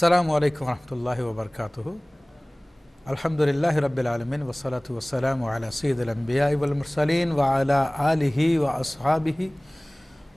अल्लाम वरहमल वर्क अलहमदिल्ला रबालमिन वसलात वसलाम सैदम्बियामरसलिन वाला आलि व असहाबि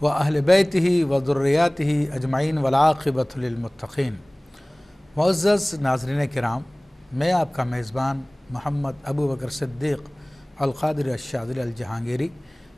व अहल बैत ही वज़ुर्रियात ही अजमाइन वलाक़बतमतकीन मज़्ज़ नाजरन कराम मैं आपका मेज़बान मोहम्मद अबू बकर सिद्दीक़ अलकादर शादिल जहांगीरी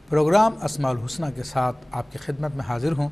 प्रोग्राम असमाल हुसना के साथ आपकी खिदमत में हाज़िर हूँ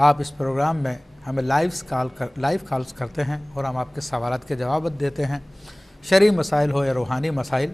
आप इस प्रोग्राम में हमें लाइव कॉल कर लाइव कॉल्स करते हैं और हम आपके सवाल के जवाब देते हैं। शरी मसाइल हो या रूहानी मसाइल,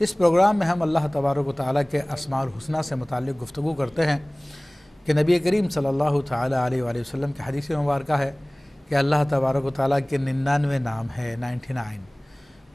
इस प्रोग्राम में हम अल्लाह तबारक ताली के असमाल हुसना से मुतल गुफ्तु करते हैं कि नबी करीम सल्लल्लाहु अलैहि वसल्लम की हदीस मुबारक है कि अल्लाह तबारक ताली के निन्यानवे नाम है नाइन्टी नाइन।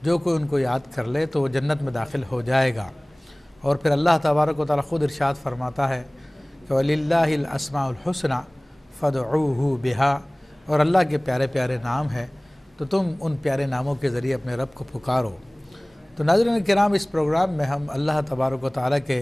जो कोई उनको याद कर ले तो वो जन्नत में दाखिल हो जाएगा। और फिर अल्लाह तबारक ताली ख़ुद इरशाद फरमाता है कि वलील्लासमालहसना फ़दऊ बिहा, और अल्लाह के प्यारे प्यारे नाम है तो तुम उन प्यारे नामों के ज़रिए अपने रब को पुकारो। तो नाजरन कराम, इस प्रोग्राम में हम अल्लाह तबारक ताली के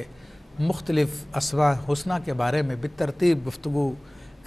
मुख्तलिफ़ असवा हुसना के बारे में बेतरतीब गुफ्तु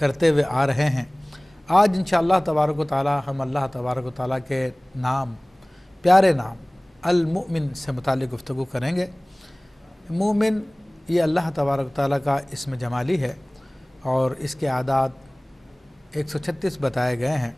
करते हुए आ रहे हैं। आज इन तबारक ताली, हम अल्लाह तबारक ताली के नाम, प्यारे नाम, अलमुमिन से मुतल गुफ्तु करेंगे। मोमिन, ये अल्लाह तबारक ताली का इसम जमाली है। और इसके आदात 136 बताए गए हैं।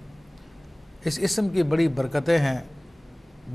इस इसम की बड़ी बरकतें हैं,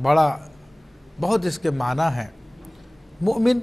बड़ा, बहुत इसके माना है। मुमिन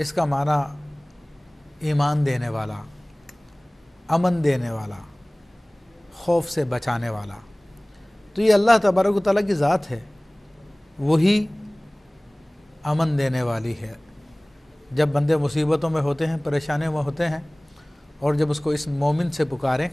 इसका माना ईमान देने वाला, अमन देने वाला, खौफ से बचाने वाला। तो ये अल्लाह तबारक ताली की ज़ात है, वही अमन देने वाली है। जब बंदे मुसीबतों में होते हैं, परेशानियों में होते हैं और जब उसको इस मोमिन से पुकारें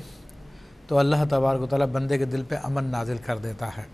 तो अल्लाह तबारक ताली बंदे के दिल पे अमन नाजिल कर देता है।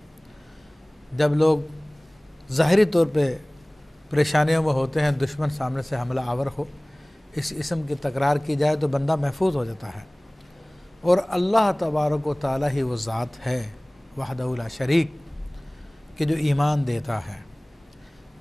जब लोग ज़ाहरी तौर पे परेशानियों में होते हैं, दुश्मन सामने से हमला आवर हो, इस इसम की तकरार की जाए तो बंदा महफूज हो जाता है। और अल्लाह तबारक ताली ही वो ज़ात है वहदउला शरीक, कि जो ईमान देता है।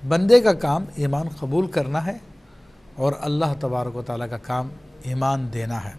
बंदे का काम ईमान कबूल करना है, और अल्लाह तबारक ताली का काम ईमान देना है।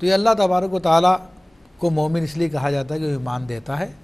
तो ये अल्लाह तबारक ताली को मोमिन इसलिए कहा जाता है कि वो ईमान देता है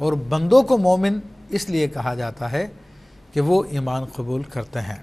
और बंदों को मोमिन इसलिए कहा जाता है कि वो ईमान कबूल करते हैं।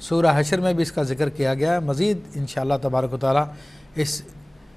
सूर्य हशर में भी इसका ज़िक्र किया गया है। मज़ीद इन तबारक ताली इस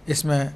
इसमें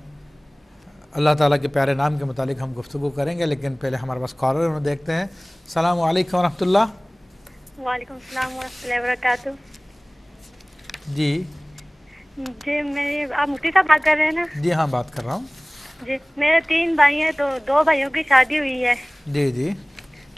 अल्लाह ताला के प्यारे नाम के मुतालिक हम गुफ्तु करेंगे लेकिन पहले हमारे पास कॉलर उन्हें देखते हैं। सलाम वालेकुम वरहमतुल्लाह वालेकुम सलाम जी जी मैं आप मुफ्ती साहब बात कर रहे हैं ना? जी हाँ बात कर रहा हूँ। जी मेरे तीन भाई हैं तो दो भाइयों की शादी हुई है। जी जी।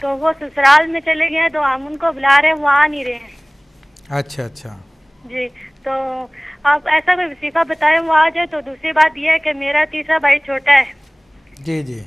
तो वो ससुराल में चले गए हैं तो हम उनको बुला रहे हैं वो आ नहीं रहे हैं। अच्छा अच्छा। जी तो आप ऐसा कोई वसीफा बताएँ वो आ जाए तो दूसरी बात यह है कि मेरा तीसरा भाई छोटा है। जी जी।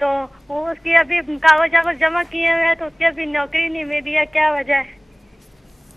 तो वो उसकी अभी कागज़ वागज जमा किए हुए हैं तो उसकी अभी नौकरी नहीं मिली है क्या वजह है?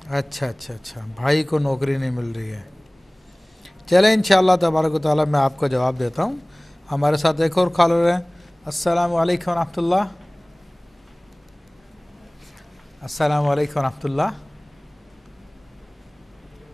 अच्छा अच्छा अच्छा। भाई को नौकरी नहीं मिल रही है। चले इन तबारक ताली मैं आपको जवाब देता हूँ। हमारे साथ एक और कॉलर है। अस्सलाम वालेकुम रहमतुल्लाह अस्सलाम वालेकुम रहमतुल्लाह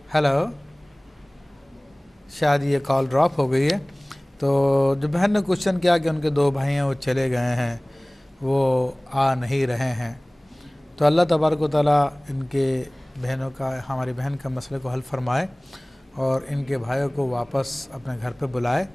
हेलो। शायद ये कॉल ड्रॉप हो गई है। तो जो बहन ने क्वेश्चन किया कि उनके दो भाई हैं, वो चले गए हैं, वो आ नहीं रहे हैं। तो अल्लाह तबारक ताली इनके बहनों का, हमारी बहन का मसले को हल फरमाए। और इनके भाइयों को वापस अपने घर पर बुलाए।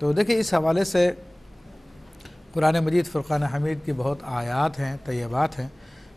तो देखिए, इस हवाले से कुरान मजीद फ़ुरान हमीद की बहुत आयात हैं तयबात हैं।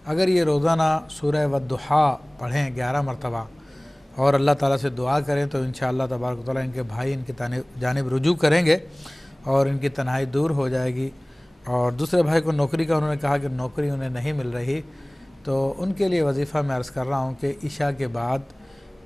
अगर ये रोज़ाना सूरह वदुहा पढ़ें ग्यारह मरतबा और अल्लाह ताला से दुआ करें तो इन तबारक ताली इनके भाई इनकी जानब रुजू करेंगे और इनकी तनहाई दूर हो जाएगी। और दूसरे भाई को नौकरी का, उन्होंने कहा कि नौकरी उन्हें नहीं मिल रही। तो उनके लिए वजीफ़ा मैं अर्ज़ कर रहा हूँ कि ईशा के बाद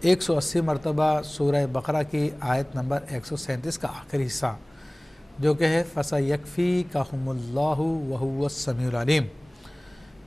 180 मरतबा सूरह बकरा की आयत नंबर 137 का आखिरी हिस्सा, जो कि है फ़सा यकफ़ी का वहुसमीम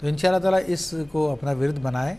तो इन ताला इसको अपना विरद बनाएँ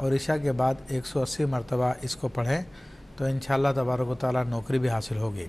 और ईशा के बाद 180 मरतबा इसको पढ़ें तो इन तबारक ताली नौकरी भी हासिल होगी।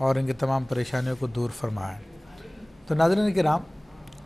और इनकी तमाम परेशानियों को दूर फरमाए। तो नाजरन कराम,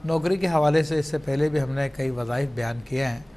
नौकरी के हवाले से इससे पहले भी हमने कई वज़ाइफ बयान किए हैं।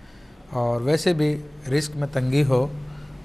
और वैसे भी रिस्क में तंगी हो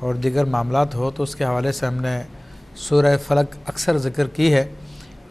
और दिगर मामला हो तो उसके हवाले से हमने सूरह फलक अक्सर ज़िक्र की है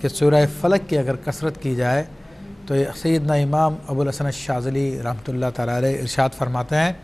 कि सूरह फलक की अगर कसरत की जाए तो सैदना इमाम अबुल हसन शाजली अलैह इरशाद फरमाते हैं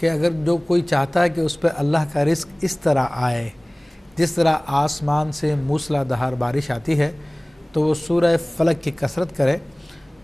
कि अगर जो कोई चाहता है कि उस पर अल्लाह का रिस्क इस तरह आए, जिस तरह आसमान से मूसलाधार बारिश आती है तो वो सूरह फलक की कसरत करे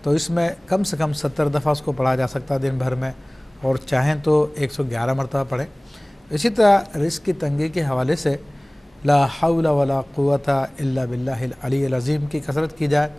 तो इसमें कम से कम सत्तर दफ़ा उसको पढ़ा जा सकता है दिन भर में। और चाहें तो 111 मरतबा पढ़ें। इसी तरह रिस्क की तंगी के हवाले से ला वला क़ुव्वता इल्ला बिल्लाहिल अज़ीम की कसरत की जाए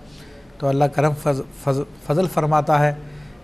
तो अल्लाह करम फज, फज, फजल फरमाता है।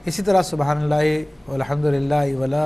इसी तरह सुबहान अलहमदिल्ला वला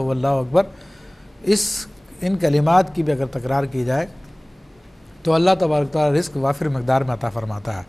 वल्ला अकबर। इस इन कलिमात की भी अगर तकरार की जाए तो अल्लाह तबारक रिस्क वाफिर मकदार में अता फरमाता है।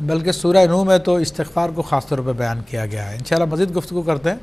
बल्कि सूर्य नू में तो इस्तफ़ार को ख़ास तौर पर बयान किया गया है। इन मज़ीद गुफ्तु करते हैं।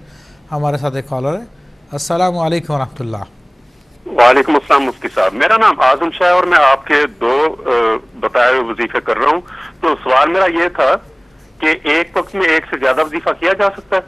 हमारे साथ एक कॉलर है। अस्सलाम वालेकुम रहमतुल्लाह। वालेकुम अस्सलाम मुफ्ती साहब। मेरा नाम आज़म शाह और मैं आपके दो बताए हुए वजीफे कर रहा हूँ। तो सवाल मेरा ये था कि एक वक्त में एक से ज़्यादा वजीफा किया जा सकता है?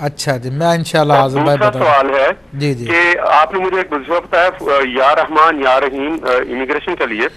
अच्छा जी मैं इंशाल्लाह आज़म भाई बता सवाल है जी जी। कि आपने मुझे एक वजीफा बताया या रहमान या रहीम इमिग्रेशन के लिए।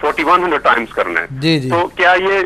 फोर्टी वन हंड्रेड टाइम्स करना है। जी जी। तो क्या ये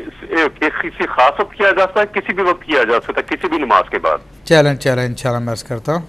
किसी खास वक्त किया जा सकता है? किसी भी वक्त किया जा सकता है किसी भी नमाज़ के बाद? चलें चलें इंशाल्लाह मैं करता हूँ।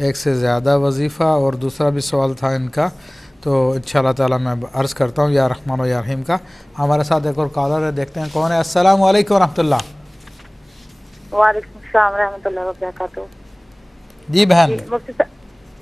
एक से ज़्यादा वजीफ़ा और दूसरा भी सवाल था इनका तो इन ताला मैं अर्ज़ करता हूँ या रहमान या रहीम का। हमारे साथ एक और कॉलर है देखते हैं कौन है। अस्सलाम वालेकुम रहमतुल्लाह। वालेकुम जी बहन।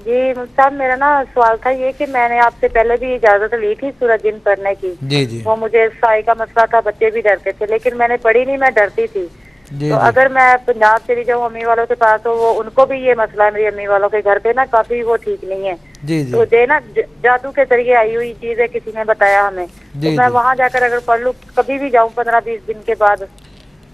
जी साहब मेरा ना सवाल था ये कि मैंने आपसे पहले भी इजाज़त ली थी सूरज दिन पढ़ने की। जी जी। वो मुझे साई का मसला था बच्चे भी डरते थे लेकिन मैंने पढ़ी नहीं मैं डरती थी। जी, तो जी. अगर मैं पंजाब चली जाऊँ अम्मी वालों के पास तो वो उनको भी ये मसला है मेरी अम्मी वालों के घर पे ना काफ़ी वो ठीक नहीं है। जी जी। तो जे ना जादू के ज़रिए आई हुई चीज़ है किसी ने बताया हमें। तो मैं वहाँ जाकर अगर पढ़ लू कभी भी जाऊँ पंद्रह बीस दिन के बाद।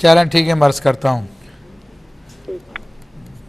चलें ठीक है मर्ज करता हूँ।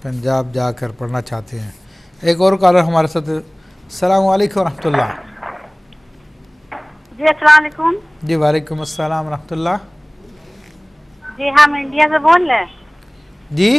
पंजाब जाकर पढ़ना चाहते हैं। एक और कॉलर हमारे साथ सलाम वालेकुम रहमतुल्लाह। जी अस्सलाम वालेकुम। जी वालेकुम अस्सलाम रहमतुल्लाह। जी हम इंडिया से बोल रहे हैं। जी?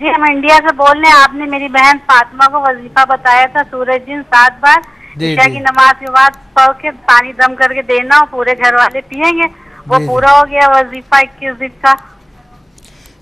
जी हम इंडिया से बोल रहे हैं। आपने मेरी बहन फातिमा को वजीफा बताया था सूरज दिन सात बार। ईशा की नमाज़ के बाद पढ़ के पानी दम करके देना और पूरे घर वाले पियेंगे। वो पूरा हो गया वजीफा इक्कीस दिन का।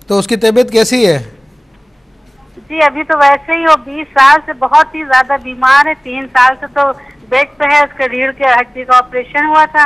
तो उसकी तबीयत कैसी है? जी, अभी तो वैसे ही वो बीस साल से बहुत ही ज़्यादा बीमार है। तीन साल से तो बेड पे है, उसके रीढ़ के हड्डी का ऑपरेशन हुआ था।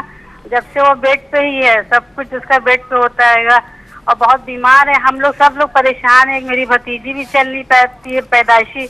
जब से वो बेड पे ही है, सब कुछ उसका बेड पे होता है और बहुत बीमार है। हम लोग सब लोग परेशान है। मेरी भतीजी भी चल नहीं पाती है, पैदाइशी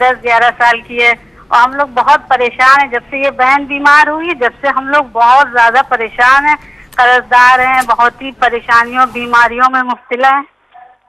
दस ग्यारह साल की है। और हम लोग बहुत परेशान है। जब से ये बहन बीमार हुई है जब से हम लोग बहुत ज़्यादा परेशान है। कर्जदार हैं, बहुत ही परेशानियों, बीमारियों में मुफ्तिला है।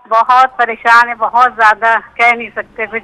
बहुत परेशान है बहुत ज़्यादा कह नहीं सकते कुछ।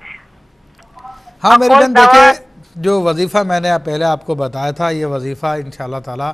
हाँ मेरी बहन देखिए जो वजीफ़ा मैंने पहले आपको बताया था ये वजीफ़ा इन ताला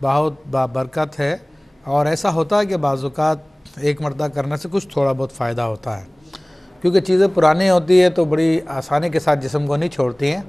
बहुत बाबरकत है। और ऐसा होता है कि बाज़ात एक मरतबा करने से कुछ थोड़ा बहुत फ़ायदा होता है। क्योंकि चीज़ें पुरानी होती है तो बड़ी आसानी के साथ जिसम को नहीं छोड़ती हैं।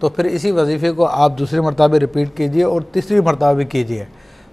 तो फिर इसी वजीफ़े को आप दूसरी मरतबा रिपीट कीजिए और तीसरी मरतबा भी कीजिए।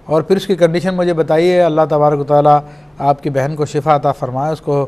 और फिर उसकी कंडीशन मुझे बताइए अल्लाह तबारक ताली आपकी बहन को शिफा अता फ़रमाए, उसको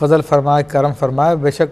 फ़जल फरमाए, करम फरमाए। बेशक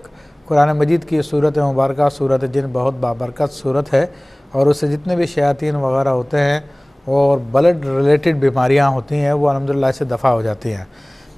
कुरान मजीद की सूरत मुबारक सूरत जिन बहुत बाबरकत सूरत है और उससे जितने भी शयातीन वगैरह होते हैं और ब्लड रिलेटेड बीमारियाँ होती हैं, वो अलहमदिल्ला से दफ़ा हो जाती हैं।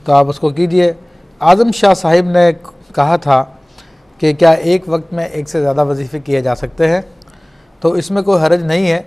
तो आप उसको कीजिए। आज़म शाह साहिब ने कहा था कि क्या एक वक्त में एक से ज़्यादा वजीफ़े किए जा सकते हैं? तो इसमें कोई हरज नहीं है,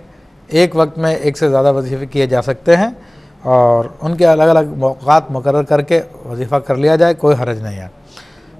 एक वक्त में एक से ज़्यादा वजीफ़े किए जा सकते हैं। और उनके अलग अलग मौक़ात मुकर करके वजीफ़ा कर लिया जाए, कोई हरज नहीं है।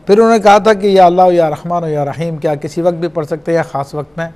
फिर उन्होंने कहा था कि या अल्लाह, या रहमान, या रहीम, क्या किसी वक्त भी पढ़ सकते हैं ख़ास वक्त में?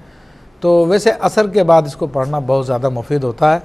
तो वैसे असर के बाद इसको पढ़ना बहुत ज़्यादा मुफीद होता है।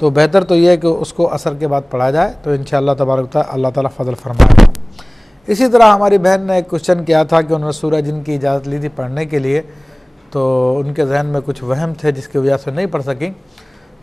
तो बेहतर तो यह है कि उसको असर के बाद पढ़ा जाए। तो इन तबारक अल्लाह ताला फजल फरमाएगा इसी तरह हमारी बहन ने एक क्वेश्चन किया था कि उन्होंने सूरज जिन की इजाज़त ली थी पढ़ने के लिए तो उनके जहन में कुछ वहम थे जिसकी वजह से नहीं पढ़ सकें।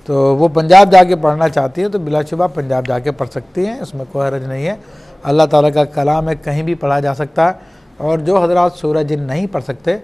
तो वो पंजाब जाके पढ़ना चाहती हैं तो बिलाशुबा पंजाब जाके पढ़ सकती हैं, उसमें कोई हरज नहीं है। अल्लाह ताला का कलाम है, कहीं भी पढ़ा जा सकता। है और जो हजरात सूरज जिन नहीं पढ़ सकते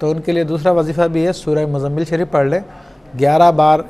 तो उनके लिए दूसरा वजीफ़ा भी है, सूरह मुजम्मिल शरीफ पढ़ लें। ग्यारह बार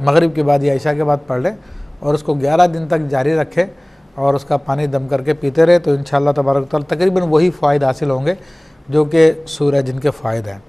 मगरिब के बाद या ईशा के बाद पढ़ लें और उसको ग्यारह दिन तक जारी रखें और उसका पानी दम करके पीते रहे तो इन तबारक तकरीबन वही फ़ायदे हासिल होंगे, जो कि सूरज जिनके फ़ायदे हैं।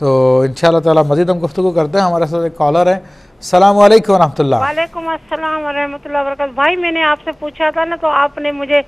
तो इन ताला मज़ीद हम गुफ्तु करते हैं। हमारे साथ एक कॉलर है। सलाम वालेकुम रहमतुल्लाह अस्सलाम वरहमतुल्लाह वरकत। भाई, मैंने आपसे पूछा था ना तो आपने मुझे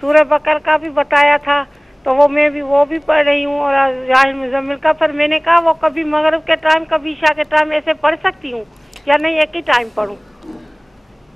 सूर्य बकर का भी बताया था तो वो मैं भी, वो भी पढ़ रही हूँ, और ज़ाहिर का। पर मैंने कहा, वो कभी मगरब के टाइम कभी ईशा के टाइम ऐसे पढ़ सकती हूँ, या नहीं, एक ही टाइम पढ़ूँ?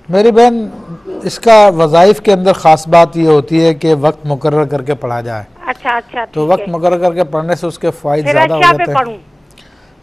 मेरी बहन इसका वज़ाइफ के अंदर ख़ास बात ये होती है कि वक्त मुकर करके पढ़ा जाए। अच्छा अच्छा तो वक्त मुकर करके पढ़ने से उसके फ़ायदे ज़्यादा हो अच्छा जाते हैं।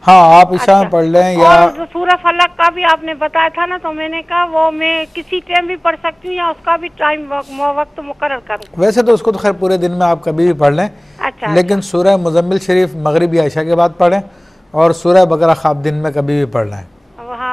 हाँ आप ईशा में अच्छा। पढ़ लें या जो सूरह फलक का भी आपने बताया था ना तो मैंने कहा वो मैं किसी टाइम भी पढ़ सकती हूँ या उसका भी टाइम वक्त मुकर्र करूँ? वैसे तो उसको तो खैर पूरे दिन में आप कभी भी पढ़ लें। अच्छा लेकिन सूरह मुजम्मिल शरीफ मगरिबी आयशा के बाद पढ़ें और सूरह बकरा ख्वाब दिन में कभी भी पढ़ लें।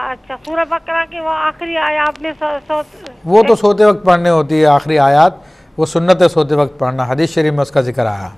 अच्छा सूरह बकरा की वो आखिरी आया आपने सो, सो, वो तो सोते वक्त पढ़ने होती है आखिरी आयत। वो सुन्नत है सोते वक्त पढ़ना हदीस शरीफ में उसका ज़िक्र आया।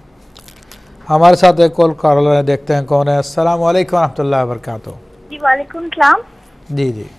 हमारे साथ एक कॉल कॉलर है देखते हैं कौन है। अस्सलाम वालेकुम रहमतुल्लाहि व बरकातुहू जी वालेकुम सलाम। जी जी।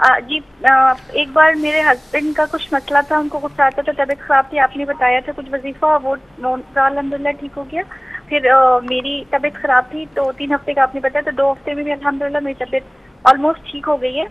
आ, जी आ, एक बार मेरे हस्बैंड का कुछ मसला था उनको कुछ आता था तबीयत खराब थी आपने बताया था कुछ वजीफा वो अलहमदिल्ला ठीक हो गया। फिर आ, मेरी तबीयत खराब थी तो तीन हफ़्ते का आपने बताया तो दो हफ़्ते में भी अल्हम्दुलिल्लाह मेरी तबीयत ऑलमोस्ट ठीक हो गई है।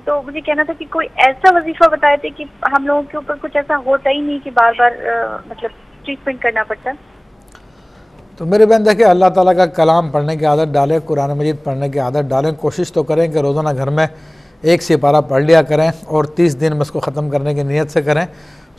तो मुझे कहना था कि कोई ऐसा वजीफा बताए थे कि हम लोगों के ऊपर कुछ ऐसा होता ही नहीं कि बार बार आ, मतलब ट्रीटमेंट करना पड़ता। तो मेरे बहन देखिए अल्लाह ताला का कलाम पढ़ने की आदत डालें कुरान मजीद पढ़ने की आदत डालें कोशिश तो करें कि रोज़ाना घर में एक सिपारा पढ़ लिया करें और तीस दिन में इसको ख़त्म करने की नीयत से करें।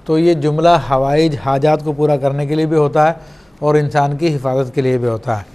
तो ये जुमला हवाई हाजात को पूरा करने के लिए भी होता है और इंसान की हिफाजत के लिए भी होता है।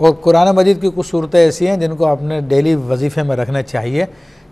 और कुरान मजीद की कुछ सूरतें ऐसी हैं जिनको अपने डेली वजीफ़े में रखने चाहिए।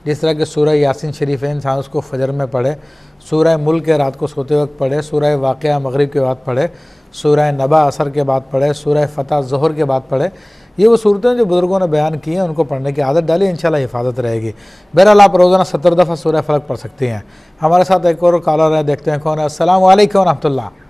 जिस तरह के सूरह यासिन शरीफ है, इंसान उसको फजर में पढ़े, सूरह मुल्क के रात को सोते वक्त पढ़े, सूरह वाक़ मगरब के बाद पढ़े, सूरह नबा असर के बाद पढ़े, सूरह फ़तह जहर के बाद पढ़े, ये वो सूरतें जो बुज़ुर्गों ने बयान की हैं, उनको पढ़ने की आदत डाली, इंशाल्लाह हिफाजत रहेगी। बहरहाल आप रोज़ाना सत्तर दफ़ा सूरह फलक पढ़ सकती हैं। हमारे साथ एक और कॉलर है, देखते हैं कौन है। अस्सलाम वालेकुम रहमतुल्लाह।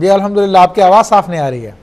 जी, अल्हम्दुलिल्लाह, आपकी आवाज़ साफ़ नहीं आ रही है।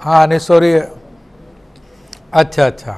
हाँ नहीं सॉरी अच्छा अच्छा।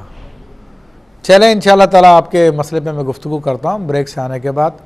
चलें इन ताला आपके मसले पे मैं गुफ्तु करता हूँ। ब्रेक से आने के बाद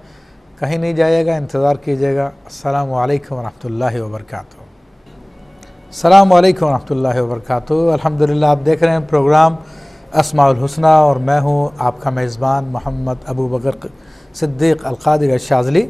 कहीं नहीं जाइएगा, इंतज़ार कीजिएगा। अस्सलाम वालेकुम रहमतुल्लाहि व बरकातुहू अस्सलाम वालेकुम रहमतुल्लाहि व आप देख रहे हैं प्रोग्राम अस्माउल हुस्ना और मैं हूँ आपका मेज़बान मोहम्मद अबू बकर सिद्दीक़ अलकादिर शाजली।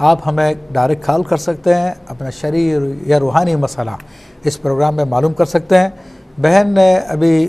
आप हमें डायरेक्ट कॉल कर सकते हैं, अपना शरीर या रूहानी मसला इस प्रोग्राम में मालूम कर सकते हैं। बहन ने अभी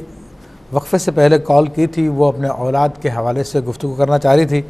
वक्फे से पहले कॉल की थी, वो अपने औलाद के हवाले से गुफ्तु करना चाह रही थी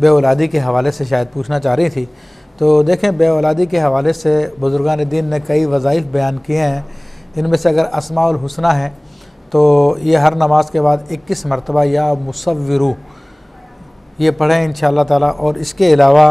बे औलादी के हवाले से शायद पूछना चाह रही थी। तो देखें बे औलादी के हवाले से बुज़ुर्गान दीन ने कई वज़ाइफ बयान किए हैं। इनमें से अगर असमाउल हुस्ना है तो ये हर नमाज़ के बाद 21 मरतबा या मुसविरू ये पढ़ें इन ताला। और इसके अलावा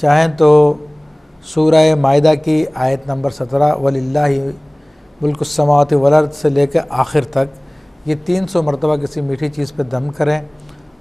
चाहें तो सूरह मायदा की आयत नंबर सत्रह, वलिल्लाहि मुल्कुस्समावत वलर्द से लेकर आखिर तक ये तीन सौ मरतबा किसी मीठी चीज़ पे दम करें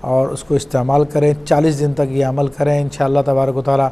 और उसको इस्तेमाल करें। चालीस दिन तक ये अमल करें इन तबारक ताली।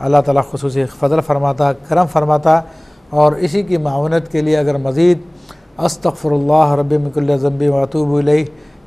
अल्लाह ताला खसूस फ़जल फरमाता, करम फरमाता। और इसी की मावनत के लिए अगर मज़ीद अस्तफ़रल्ला रब मकल्ज़म्बी मतूब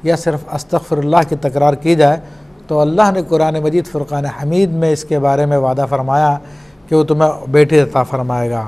या सिर्फ़ अस्तफ़रल्ला की तकरार की जाए तो अल्लाह ने कुरान मजीद फ़ुरक़ान हमीद में इसके बारे में वादा फरमाया कि वो तुम्हें बेटी अता फरमाएगा।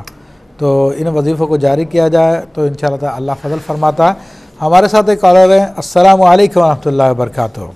तो इन वजीफ़ों को जारी किया जाए तो इन अल्लाह फ़जल फरमाता है। हमारे साथ एक कॉलर है। अस्सलाम वालेकुम रहमतुल्लाहि व बरकातुहू।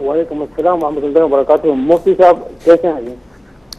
वालेकुम अस्सलाम रहमतुल्लाहि व बरकातुहू। मुफ्ती साहब कैसे हैं जी?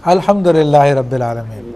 अल्हम्दुलिल्लाह रब्बिल आलमीन।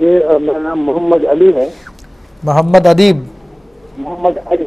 ये मेरा नाम मोहम्मद अली है। मोहम्मद अदीब। मोहम्मद अली।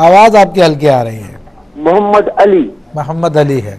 आवाज़ आपकी हल्की आ रही है। मोहम्मद अली। मोहम्मद अली है।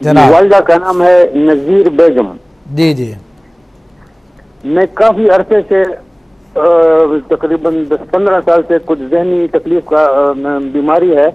जनाब। वालदा का नाम है नज़ीर बेगम। जी जी। मैं काफ़ी अरसे से तकरीबन दस पंद्रह साल से कुछ जहनी तकलीफ़ का बीमारी है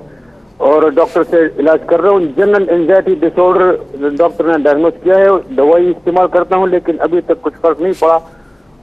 और डॉक्टर से इलाज कर रहा हूँ। जनरल एंजाइटी डिसऑर्डर डॉक्टर ने डायग्नोज किया है। दवाई इस्तेमाल करता हूँ लेकिन अभी तक कुछ फ़र्क नहीं पड़ा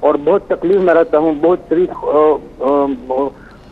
और बहुत तकलीफ़ में रहता हूँ। बहुत शरीर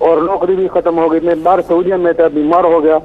और नौकरी भी खत्म हो गई। मैं बाहर सऊदिया में था बीमार हो गया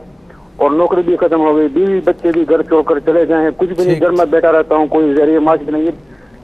और नौकरी भी खत्म हो गई। बीवी बच्चे भी घर छोड़कर चले गए हैं। कुछ भी नहीं घर में बैठा रहता हूँ कोई ज़रिए माश नहीं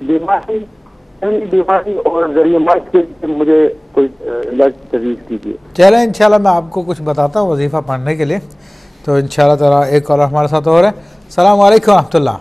बीमारी बीमारी और ज़रिए माश के मुझे कोई इलाज तजवीज़ कीजिए। चलें इंशाल्लाह मैं आपको कुछ बताता हूँ वजीफ़ा पढ़ने के लिए। तो इन ताला एक कॉलर हमारे साथ और है। सलाम वालेकुम रहमतुल्लाह।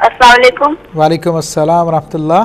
अस्सलाम वालेकुम। वालेकुम अस्सलाम रहमतुल्लाह।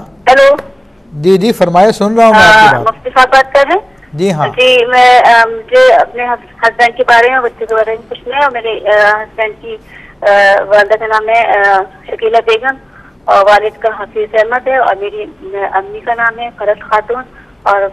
जी जी फरमाए सुन रहा हूँ मुफ्ती साहब बात कर रहे हैं? जी हाँ। जी मैं मुझे अपने हस्बैंड के बारे में बच्चे के बारे में पूछना है और मेरे हस्बैंड की वालदा का नाम है शकीला बेगम और वालिद का हफीज अहमद है और मेरी अम्मी का नाम है फरत खातून और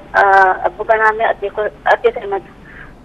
अबू का नाम है अतीक अतीक अहमद।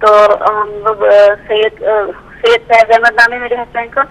तो हम लोग सैयद सैयद फैज अहमद नाम है मेरे हस्बैंड का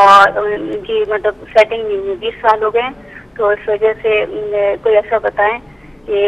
और उनकी मतलब सेटिंग बीस साल हो गए हैं। तो इस वजह से कोई ऐसा बताएँ कि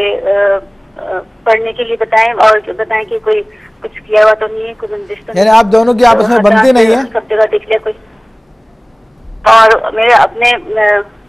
पढ़ने के लिए बताएँ और बताएँ कि कोई कुछ किया हुआ तो नहीं है कोई बंदिश तो यानी आप दोनों की आपस में तो बनती नहीं है? सब जगह देख लिया कोई। और मेरे अपने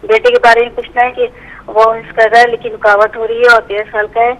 बेटे के बारे में पूछना है कि वो हिस्स कर रहा है लेकिन रुकावट हो रही है और तेरह साल का है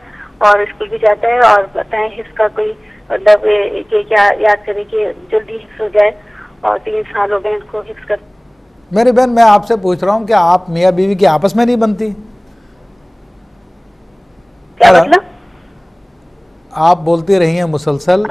और स्कूल भी जाता है और बताएँ हिस्स का कोई मतलब क्या याद करे कि जल्दी हिस्स हो जाए और तीन साल हो गए उनको हिस्स कर। मेरी बहन मैं आपसे पूछ रहा हूँ कि आप मियाँ बीवी की आपस में नहीं बनती? क्या मतलब? आप बोलती रही हैं मुसलसल।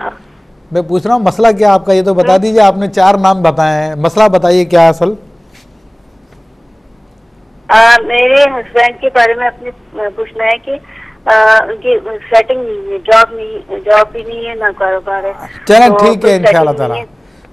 मैं पूछ रहा हूँ मसला क्या आपका? ये तो बता दीजिए आपने चार नाम बताए हैं। मसला बताइए क्या है असल? आ, मेरे हस्बैंड के बारे में अपने पूछना है कि आ, उनकी सेटिंग नहीं है जॉब नहीं जॉब भी नहीं है ना कारोबार है। चलें तो ठीक है इंशाल्लाह ताला।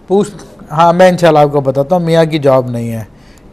पूछ हाँ मैं इंशाल्लाह आपको बताता हूँ मियाँ की जॉब नहीं है।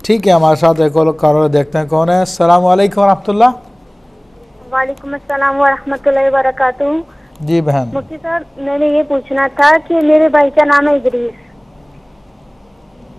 ठीक है हमारे साथ एक और कॉलर देखते हैं कौन है? अस्सलाम वालेकुम रहमतुल्लाह वालेकुम अस्सलाम वरहमतुल्लाहि वबरकातुहू। जी बहन। मुफ्ती साहब मैंने ये पूछना था कि मेरे भाई का नाम है इदरीस।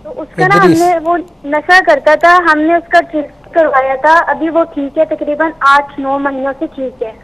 तो उसका ना हमने वो नशा करता था हमने उसका टेस्ट करवाया था। अभी वो ठीक है तकरीबन आठ नौ महीनों से ठीक है।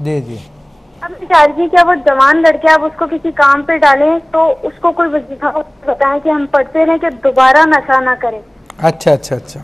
जी जी। अब चाह रही थी कि वो जवान लड़के अब उसको किसी काम पे डालें तो उसको कोई वजीफा बताएँ कि हम पढ़ते रहें कि दोबारा नशा ना करें? अच्छा अच्छा अच्छा।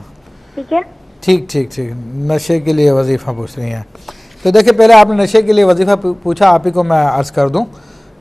ठीक है? ठीक ठीक ठीक। नशे के लिए वजीफ़ा पूछ रही हैं। तो देखिए पहले आपने नशे के लिए वजीफ़ा पूछा आप ही को मैं अर्ज़ कर दूँ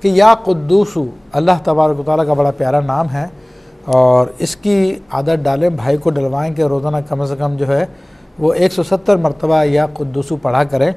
कि या कुद्दूसु अल्लाह तबारक व तआला का बड़ा प्यारा नाम है और इसकी आदत डालें भाई को डलवाएँ कि रोज़ाना कम से कम जो है वो 170 मरतबा या कुद्दूसु पढ़ा करें।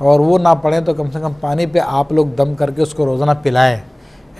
और वो ना पढ़ें तो कम से कम पानी पे आप लोग दम करके उसको रोज़ाना पिलाएँ।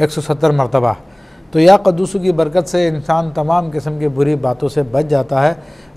170 मरतबा। तो या कद्दूसु की बरकत से इंसान तमाम किस्म की बुरी बातों से बच जाता है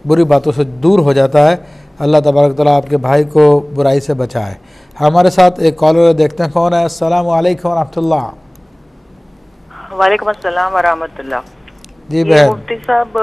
बुरी बातों से दूर हो जाता है। अल्लाह तबारक ताला आपके भाई को बुराई से बचाए। हमारे साथ एक कॉलर देखते हैं कौन है। अस्सलाम वालेकुम रहमतुल्लाह। वालेकुम अस्सलाम वरहमतुल्लाह जी बहन। मुफ्ती साहब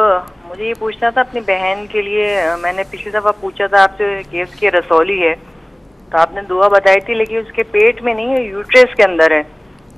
मुझे ये पूछना था अपनी बहन के लिए मैंने पिछली दफ़ा पूछा था आपसे कि उसकी रसौली है। तो आपने दुआ बताई थी लेकिन उसके पेट में नहीं है यूट्रेस के अंदर है।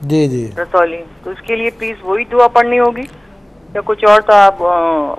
जी जी। रसौली तो उसके लिए प्लीज़ वही दुआ पढ़नी होगी। या कुछ और तो आप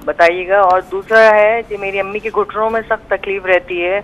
बताइएगा। और दूसरा है कि मेरी अम्मी के घुटनों में सख्त तकलीफ़ रहती है।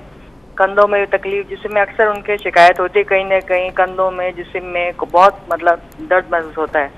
कंधों में तकलीफ़ जिसमें अक्सर उनके शिकायत होती है कहीं ना कहीं कंधों में जिसमें में बहुत मतलब दर्द महसूस होता है।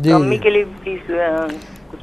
जी। तो अम्मी के लिए प्लीज़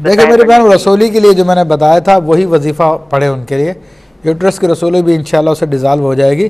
देखिए मेरी बहन रसोली के लिए जो मैंने बताया था वही वजीफ़ा पढ़े उनके लिए। यूट्रस की रसोली भी इंशाल्लाह उसे डिज़ाल्व हो जाएगी।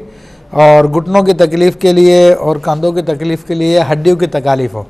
और घुटनों की तकलीफ़ के लिए और कंधों की तकलीफ़ के लिए हड्डियों की तकालीफ हो।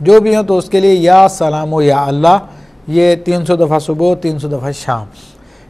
जो भी हो तो उसके लिए या सलाम हो या अल्लाह ये तीन सौ दफ़ा सुबह तीन सौ दफ़ा शाम।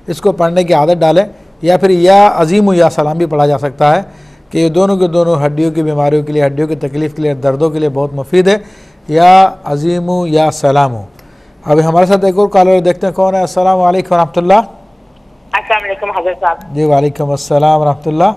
इसको पढ़ने की आदत डालें या फिर या अजीम या सलाम भी पढ़ा जा सकता है कि ये दोनों के दोनों हड्डियों की बीमारियों के लिए हड्डियों की तकलीफ़ के लिए दर्दों के लिए बहुत मुफीद है। या अजीम या सलाम अभी हमारे साथ एक और कॉलर देखते हैं कौन है। असल साहब। जी वालेकुम अस्सलाम रहमतुल्लाह।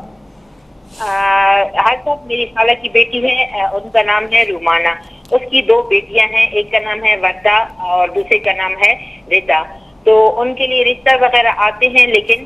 हर साहब मेरी खाला की बेटी है उनका नाम है रुमाना। उसकी दो बेटियाँ हैं, एक का नाम है वर्दा और दूसरे का नाम है रिता। तो उनके लिए रिश्ता वगैरह आते हैं, लेकिन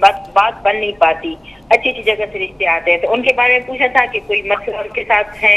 बात बात बन नहीं पाती। अच्छी अच्छी जगह से रिश्ते आते हैं। तो उनके बारे में पूछा था कि कोई मसला उनके साथ है।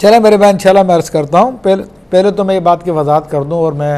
चले मेरे बहन इंशाल्लाह मैं अर्ज़ करता हूँ। पहले पहले तो मैं ये बात की वजाहत कर दूँ और मैं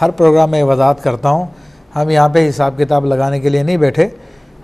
हर प्रोग्राम में ये वजाहत करता हूँ। हम यहाँ पे हिसाब किताब लगाने के लिए नहीं बैठे।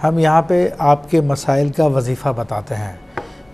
हम यहाँ पे आपके मसाइल का वजीफ़ा बताते हैं।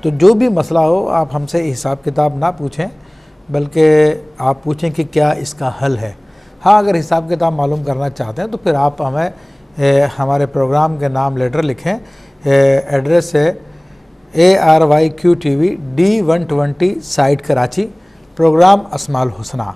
तो जो भी मसला हो आप हमसे हिसाब किताब ना पूछें बल्कि आप पूछें कि क्या इसका हल है। हाँ अगर हिसाब किताब मालूम करना चाहते हैं तो फिर आप हमें ए, हमारे प्रोग्राम के नाम लेटर लिखें। ए, एड्रेस है A R Y Q T V D one twenty site Karachi programme Asmal Husna.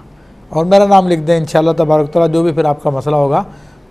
और मेरा नाम लिख दें इंशाल्लाह तबारक ताला जो भी फिर आपका मसला होगा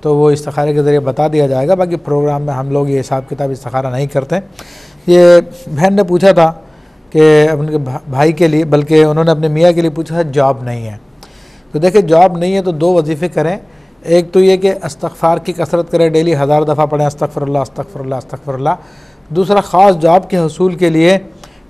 तो वो इस्तारे के ज़रिए बता दिया जाएगा। बाकी प्रोग्राम में हम लोग ये हिसाब किताब इस्तारा नहीं करते। ये बहन ने पूछा था कि उनके भाई के लिए, बल्कि उन्होंने अपने मियाँ के लिए पूछा था, जॉब नहीं है। तो देखिए, जॉब नहीं है तो दो वजीफ़े करें। एक तो ये कि अस्तगफार की कसरत करें, डेली हज़ार दफ़ा पढ़ें अस्तगफरल्ला अस्तगफरल्ला अस्तगफरल्ला दूसरा, ख़ास जॉब के हसूल के लिए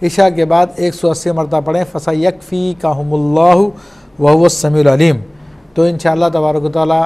इशा के बाद एक सौ अस्सी मरतबा पढ़ें। फ़सयकफ़ी का वह समीम तो इन तबारक ताली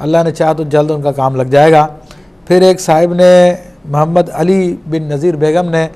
अल्लाह ने चाहा तो जल्द उनका काम लग जाएगा। फिर एक साहिब ने, मोहम्मद अली बिन नज़ीर बेगम ने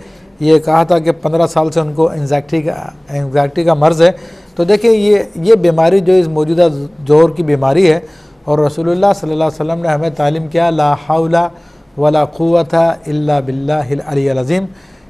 ये कहा था कि पंद्रह साल से उनको एंजाइटी का एंजाइटी का मर्ज़ है। तो देखिए ये ये बीमारी जो इस मौजूदा ज़ोर की बीमारी है और रसूलुल्लाह सल्लल्लाहु अलैहि वसल्लम ने हमें तालीम किया, ला हौला वला क़ुव्वत इल्ला बिल्लाहिल अलियल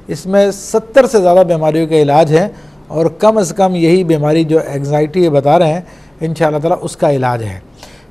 इसमें सत्तर से ज़्यादा बीमारियों का इलाज है और कम अज़ कम यही बीमारी जो एग्जाइटी बता रहे हैं इन ताला उसका इलाज है।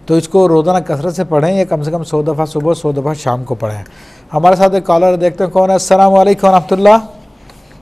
तो इसको रोज़ाना कसरत से पढ़ें या कम से कम सौ दफ़ा सुबह सौ दफ़ा शाम को पढ़ें। हमारे साथ एक कॉलर देखते हैं कौन है। अस्सलाम वालेकुम रहमतुल्लाह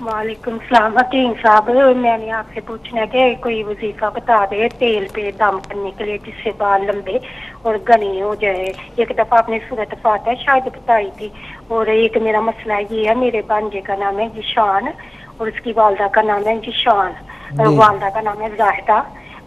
वालेकुम सलाम। हकीम साहब मैंने आपसे पूछना है कि कोई वजीफा बता दे तेल पे दम करने के लिए जिससे बाल लंबे और घने हो जाए। एक दफ़ा आपने सूरत फाता शायद बताई थी और एक मेरा मसला ये है मेरे भांजे का नाम है जिशान और उसकी वालदा का नाम है जिशान। और वालदा का नाम है जाहिदा।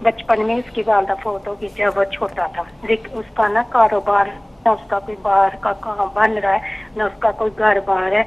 बचपन में उसकी वालदा फ़ोटो जब वो छोटा था। लेकिन उसका ना कारोबार, ना उसका कोई बाहर का काम बन रहा है, ना उसका कोई घर बार है।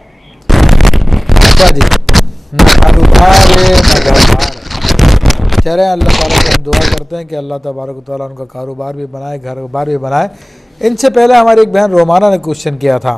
न कारोबार है। अल्लाह ताला से हम दुआ करते हैं कि अल्लाह तबारक ताला उनका कारोबार भी बनाए घर बार भी बनाए। इनसे पहले हमारी एक बहन रोमाना ने क्वेश्चन किया था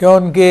कि उनके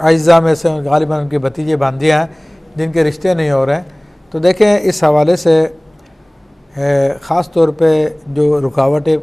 अज्जा में से, गालिबा उनके भतीजे भांजियाँ हैं, जिनके रिश्ते नहीं हो रहे हैं। तो देखें, इस हवाले से ख़ास तौर पे जो रुकावटें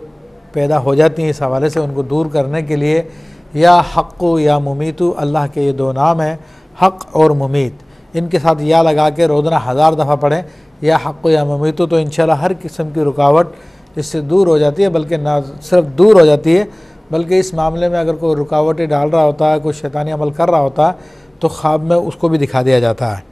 पैदा हो जाती हैं इस हवाले से उनको दूर करने के लिए, या हक़ या मुमीतु, अल्लाह के ये दो नाम हैं, हक़ और मुमीत। इनके साथ या लगा के रोज़ाना हज़ार दफ़ा पढ़ें, या हक़ या मुमीतु तो इंशाल्लाह हर किस्म की रुकावट इससे दूर हो जाती है, बल्कि ना सिर्फ़ दूर हो जाती है, बल्कि इस मामले में अगर कोई रुकावटें डाल रहा होता है, कोई शैतानी अमल कर रहा होता है तो ख्वाब में उसको भी दिखा दिया जाता है।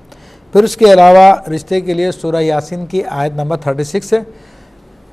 फिर उसके अलावा रिश्ते के लिए सूरह यासिन की आयत नंबर थर्टी सिक्स है।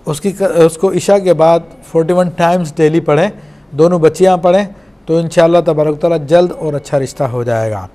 उसकी उसको इशा के बाद फोर्टी वन टाइम्स डेली पढ़ें, दोनों बच्चियाँ पढ़ें तो इन तबारक ताला जल्द और अच्छा रिश्ता हो जाएगा।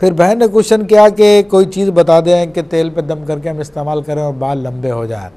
फिर बहन ने क्वेश्चन किया कि कोई चीज़ बता दें कि तेल पर दम करके हम इस्तेमाल करें और बाल लंबे हो जाए।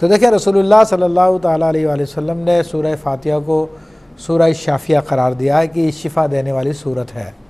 तो देखें रसोल्ला ताला अलैहि ने सूरह फातिहा को सूरह शाफिया करार दिया है कि शिफा देने वाली सूरत है।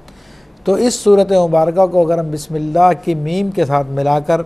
तो इस सूरत मुबारक को अगर हम बिस्मिल्लाह की मीम के साथ मिलाकर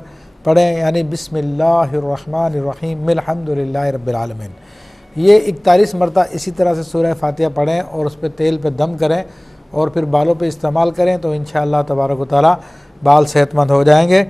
पढ़ें, यानी बिस्मिल्लाहिर्रहमानिर्रहीम अल्हम्दुलिल्लाह रब्बिल आलमीन। ये इकतालीस मरता इसी तरह से सूरह फातिहा पढ़ें और उस पर तेल पर दम करें और फिर बालों पे इस्तेमाल करें तो इन तबारक ताली बाल सेहतमंद हो जाएँगे।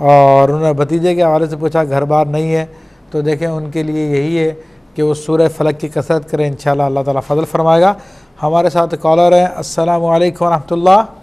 और उन्होंने भतीजे के हवाले से पूछा, घर बार नहीं है तो देखें उनके लिए यही है कि वो सूरह फलक की कसरत करें इन अल्लाह ताला फजल फरमाएगा। हमारे साथ कॉलर हैं अस्सलाम वालेकुम रहमतुल्लाह।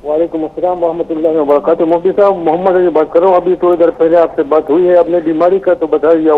वालेकुम अस्सलाम वरहमतुल्लाहि वबरकातुहू। मुफ्ती साहब मोहम्मद अली बात कर रहा हूँ अभी थोड़ी देर पहले आपसे बात हुई है अपने बीमारी का तो बता दिया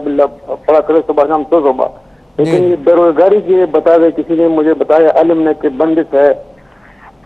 बिल्लाह पढ़ा करो सुबह शाम सौ सुबह लेकिन ये बेरोजगारी की बता दे किसी ने मुझे बताया आलिम ने कि बंदिश है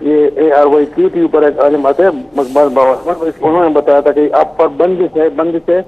ये A R Y Q T ऊपर एक आलिम आते मकबाल बाबा उन्होंने बताया था कि आप पर बंदिश है बंदिश है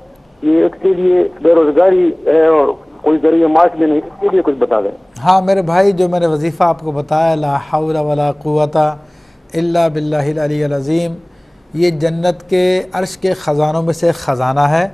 ये इसके लिए बेरोजगारी है और कोई ज़रिए मार्च भी नहीं इसके लिए कुछ बता दें हाँ। मेरे भाई जो मैंने वजीफ़ा आपको बताया ला हौला वला बिल्लाहिल अलील अज़ीम, ये जन्नत के अर्श के ख़जानों में से ख़जाना है।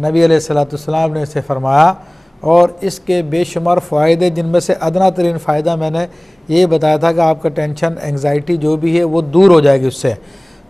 नबी अलैहिस्सलाम ने इसे फरमाया, और इसके बेशुमार फ़ायदे जिनमें से अदना तरीन फ़ायदा मैंने ये बताया था कि आपका टेंशन, एंग्जाइटी जो भी है वो दूर हो जाएगी उससे।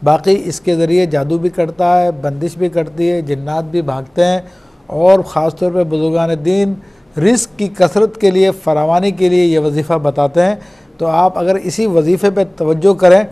बाकी इसके ज़रिए जादू भी करता है, बंदिश भी करती है, जन्नात भी भागते हैं, और ख़ास तौर पर बुजुर्गान दीन रिस्क की कसरत के लिए, फरावानी के लिए ये वजीफ़ा बताते हैं। तो आप अगर इसी वजीफ़े पे तवज्जो करें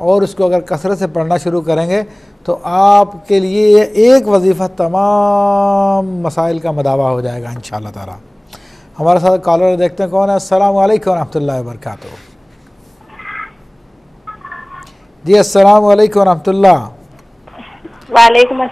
और उसको अगर कसरत से पढ़ना शुरू करेंगे तो आपके लिए एक वजीफ़ा तमाम मसाइल का मदावा हो जाएगा इन ताला। हमारे साथ कॉलर देखते हैं कौन है? अस्सलाम वालेकुम रहमतुल्लाहि व बरकातुहू जी, अस्सलाम वालेकुम रहमतुल्लाह वालेकुम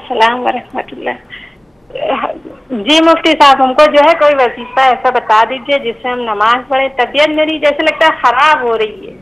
जी मुफ्ती साहब हमको जो है कोई वजीफा ऐसा बता दीजिए जिससे हम नमाज़ पढ़े तबीयत मेरी जैसे लगता है खराब हो रही है।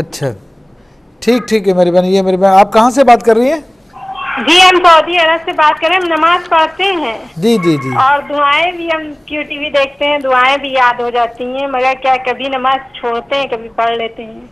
अच्छा ठीक ठीक है मेरी बहन ये मेरी बहन आप कहाँ से बात कर रही हैं? जी हम सऊदी अरब से बात करें हम नमाज़ पढ़ते हैं। जी जी जी। और दुआएँ भी हम क्यू टीवी देखते हैं दुआएँ भी याद हो जाती हैं मगर क्या कभी नमाज़ छोड़ते हैं कभी पढ़ लेते हैं?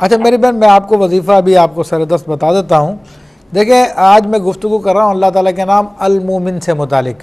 अच्छा मेरी बहन मैं आपको वजीफ़ा भी आपको सरदस्त बता देता हूँ। देखिए, आज मैं गुफ्तु कर रहा हूँ अल्लाह ताला के नाम अलमोमिन से मुतालिक।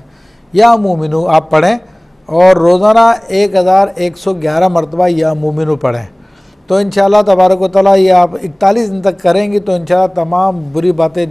या मोमिनु, आप पढ़ें और रोज़ाना एक हज़ार एक सौ ग्यारह मरतबा या मोमिनु पढ़ें। तो इन तबारक ताली ये आप इकतालीस दिन तक करेंगी तो इन तमाम बुरी बातें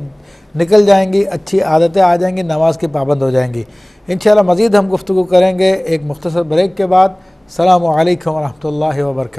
निकल जाएँगी, अच्छी आदतें आ जाएँगी, नमाज़ की पाबंद हो जाएँगी। इन मज़ीद हम गुफ्तु करेंगे एक मुख्तर ब्रेक के बाद। सलाम वरहमल वर्क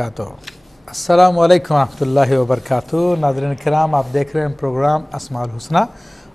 अस्सलाम वालेकुम रहमतुल्लाहि व बरकातुहू नाज़रीन कराम आप देख रहे हैं प्रोग्राम असमाल हुसना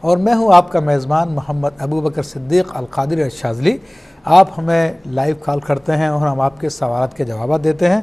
और मैं हूँ आपका मेज़बान मोहम्मद अबू बकर सिद्दीक़ अलकादिर शाजली। आप हमें लाइव कॉल करते हैं और हम आपके सवाल के जवाब देते हैं।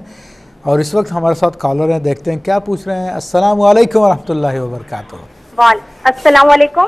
और इस वक्त हमारे साथ कॉलर हैं देखते हैं क्या पूछ रहे हैं। अस्सलाम वालेकुम रहमतुल्लाहि व बरकातुहू अस्सलाम वालेकुम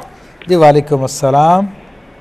जी वालेकुम अस्सलाम।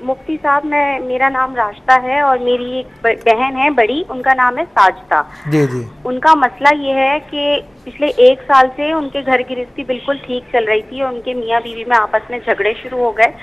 मुफ्ती साहब मैं मेरा नाम रास्ता है और मेरी एक बहन है बड़ी उनका नाम है साजता। जी जी। उनका मसला ये है कि पिछले एक साल से उनके घर की रिश्ती बिल्कुल ठीक चल रही थी और उनके मियाँ बीवी में आपस में झगड़े शुरू हो गए।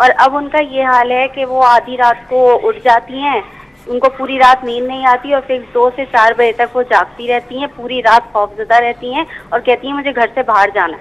और अब उनका ये हाल है कि वो आधी रात को उठ जाती हैं उनको पूरी रात नींद नहीं आती और फिर दो से चार बजे तक वो जागती रहती हैं पूरी रात खौफजदा रहती हैं और कहती हैं मुझे घर से बाहर जाना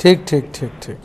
ठीक ठीक ठीक ठीक।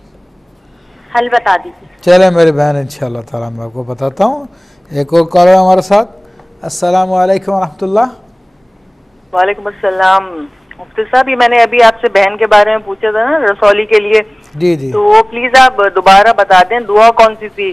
हल बता दीजिए। चले मेरी बहन इन ताला मैं आपको बताता हूँ। एक और कॉलर हमारे साथ। अस्सलाम वालेकुम रहमतुल्लाह वालेकुम अस्सलाम। मुफ्ती साहब ये मैंने अभी आपसे बहन के बारे में पूछा था ना रसौली के लिए। जी जी। तो वो प्लीज़ आप दोबारा बता दें दुआ कौन सी थी?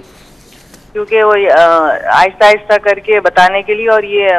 क्योंकि वो आहिस्ता आहिस्ता करके बताने के लिए और ये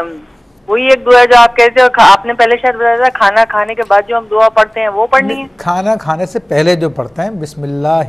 वही एक दुआ जो आप कहते हो आपने पहले शायद बताया था खाना खाने के बाद जो हम दुआ पढ़ते हैं वो पढ़नी है? खाना खाने से पहले जो पढ़ते हैं बिस्मिल्लाह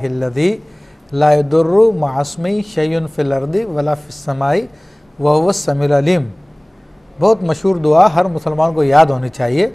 लादुर्रु मासमी शयन फ़िलर्दी वला फ़िसमाई बहुत मशहूर दुआ हर मुसलमान को याद होनी चाहिए।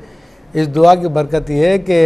इस दुआ की बरकत यह है कि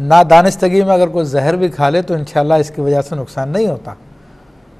ना दानस्तगी में अगर कोई जहर भी खा ले तो इन इसकी वजह से नुकसान नहीं होता।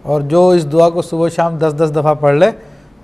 और जो इस दुआ को सुबह शाम दस दस दफ़ा पढ़ ले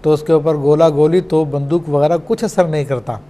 तो उसके ऊपर गोला गोली तो बंदूक वगैरह कुछ असर नहीं करता।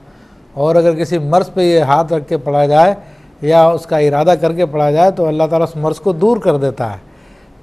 और अगर किसी मर्ज पे ये हाथ रख के पढ़ा जाए या उसका इरादा करके पढ़ा जाए तो अल्लाह ताला उस मर्ज़ को दूर कर देता है।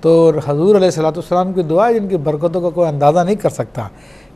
तो हजूर सलाम की दुआ जिनकी बरकतों का कोई अंदाज़ा नहीं कर सकता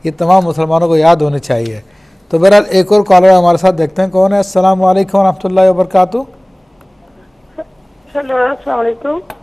ये तमाम मुसलमानों को याद होनी चाहिए। तो बहरहाल एक और कॉलर हमारे साथ देखते हैं कौन है। अस्सलाम वालेकुम रहमतुल्लाहि व बरकातहू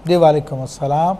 जी वालेकुम अस्सलाम।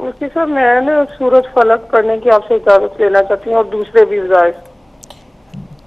सर मैं ना सूरज फलक करने की आपसे इजाज़त लेना चाहती हूँ और दूसरे भी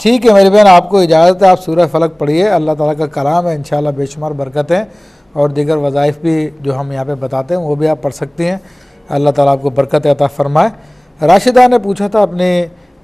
ठीक है मेरी बहन, आपको इजाज़त है, आप सूरज फलक पढ़िए, अल्लाह ताला का कलाम है, इंशाल्लाह बेशुमार बरकत और दीगर वज़ाइफ भी जो हम यहाँ पे बताते हैं, वो भी आप पढ़ सकती हैं, अल्लाह ताला आपको बरकत अता फ़रमाए। राशिदा ने पूछा था अपने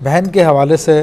बहन के हवाले से,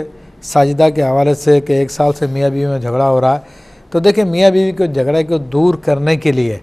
साजिदा के हवाले से कि एक साल से मियाँ बीवी में झगड़ा हो रहा है तो देखिए मियाँ बीवी को झगड़े को दूर करने के लिए,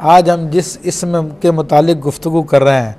आज हम जिस इसम के मुतालिक गुफ्तु कर रहे हैं,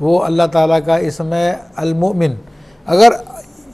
वो अल्लाह ताला का इसमें अलमोमिन। अगर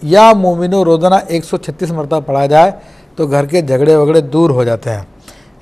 या मोमिन रोज़ाना एक सौ छत्तीस मरतबा पढ़ा जाए तो घर के झगड़े वगड़े दूर हो जाते हैं।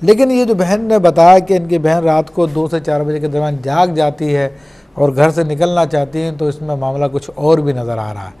लेकिन ये जो बहन ने बताया कि इनकी बहन रात को दो से चार बजे के दौरान जाग जाती है और घर से निकलना चाहती हैं तो इसमें मामला कुछ और भी नज़र आ रहा है।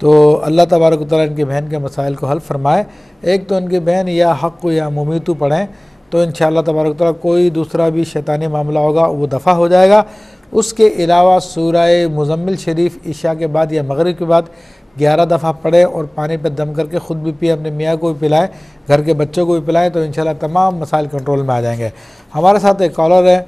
तो अल्लाह तबारक ताली इनकी बहन के मसाइल को हल फरमाए। एक तो इनकी बहन या हक़ या मुमीतु पढ़ें तो इन तबारक ताली कोई दूसरा भी शैतानी मामला होगा, वो दफ़ा हो जाएगा। उसके अलावा सूरह मुजम्मिल शरीफ, ईशा के बाद या मगरब के बाद ग्यारह दफ़ा पढ़े और पानी पर दम करके ख़ुद भी पिए अपने मियाँ को भी पिलाएँ घर के बच्चों को भी पिलाएँ तो इन तमाम मसाइल कंट्रोल में आ जाएँगे। हमारे साथ एक कॉलर है।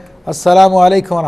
अस्सलाम वालेकुम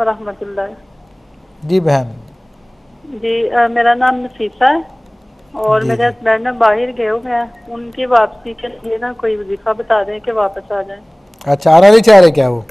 रहमतुल्लाह जी बहन। जी आ, मेरा नाम नफीसा है और मेरे हस्बैंड ना बाहर गए हुए हैं। उनकी वापसी के लिए ना कोई वजीफा बता दें कि वापस आ जाए। अच्छा आना नहीं चाह रहे क्या वो?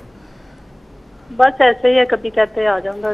बस ऐसे ही है कभी कहते आ जाऊँगा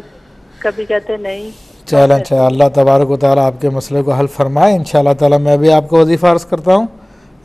कभी कहते नहीं। चल अच्छा अल्लाह तबारक ताली आपके मसले को हल फरमाए। इन ताला मैं भी आपको वजीफ़ा अर्ज़ करता हूँ।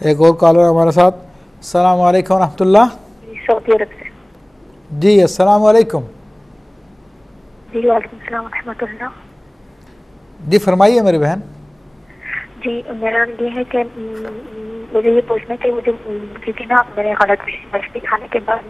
एक और कॉलर हमारे साथ। सलाम वालेकुम रहमतुल्लाह। जी अस्सलाम वालेकुम जी फरमाइए मेरी बहन। जी मेरा ये है कि मुझे ये पूछना कि मुझे क्योंकि ना मेरे हालत मछली खाने के बाद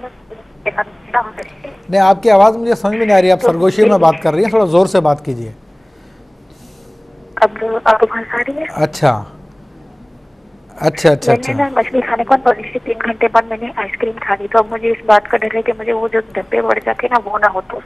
नहीं आपकी आवाज़ मुझे समझ में नहीं आ रही। आप तो सरगोशी में बात कर रही हैं थोड़ा ज़ोर से बात कीजिए। अब अब आ रही है। अच्छा। अच्छा अच्छा मैंने अच्छा। ना मछली खाने को से तीन घंटे बाद मैंने आइसक्रीम खा ली तो अब मुझे इस बात का डर है कि मुझे वो जो धब्बे बढ़ जाते ना वो ना हो तो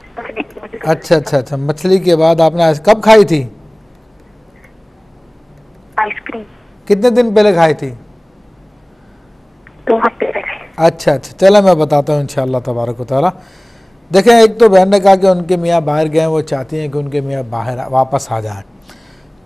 अच्छा अच्छा अच्छा। मछली के बाद आपने कब खाई थी? आइसक्रीम। कितने दिन पहले खाई थी? दो हफ़्ते पहले। अच्छा अच्छा। चलो मैं बताता हूँ इन तबारक ताला। देखें एक तो बहन ने कहा कि उनके मियाँ बाहर गए वो चाहती हैं कि उनके मियाँ बाहर वापस आ जाएँ।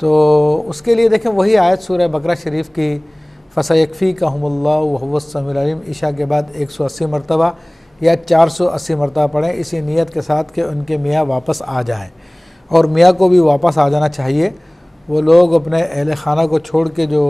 तो उसके लिए देखें, वही आयत सूर्य बकरा शरीफ की फ़सफ़ी का हमल्लासमीम ईशा के बाद एक सौ अस्सी मरतबा या चार सौ अस्सी मरतबा पढ़ें, इसी नीयत के साथ कि उनके मियाँ वापस आ जाएँ। और मियाँ को भी वापस आ जाना चाहिए। वो लोग अपने अहल खाना को छोड़ के जो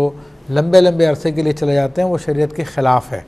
लंबे लंबे अरसे के लिए चले जाते हैं, वो शरीयत के ख़िलाफ़ है।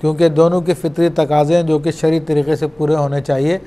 क्योंकि दोनों के फितरी तकाज़े जो कि शरी तरीके से पूरे होने चाहिए,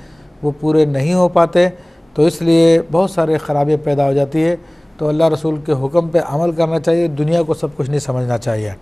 वो पूरे नहीं हो पाते। तो इसलिए बहुत सारे ख़राबियाँ पैदा हो जाती है। तो अल्लाह रसूल के हुक्म पे अमल करना चाहिए, दुनिया को सब कुछ नहीं समझना चाहिए।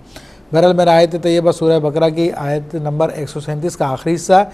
बहरहाल, मेरा आयत तय्यबा सूर्य बकरा की आयत नंबर एक सौ सैंतीस का आखिरी हिस्सा,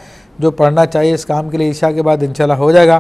जो पढ़ना चाहिए इस काम के लिए, ईशा के बाद इंशाल्लाह हो जाएगा।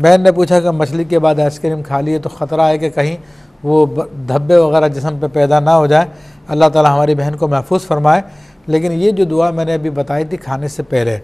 बहन ने पूछा कि मछली के बाद आइसक्रीम खा लिए तो ख़तरा है कि कहीं वो धब्बे वगैरह जिसम पे पैदा ना हो जाए। अल्लाह ताला हमारी बहन को महफूज फरमाए। लेकिन ये जो दुआ मैंने अभी बताई थी खाने से पहले,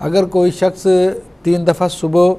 अगर कोई शख्स तीन दफ़ा सुबह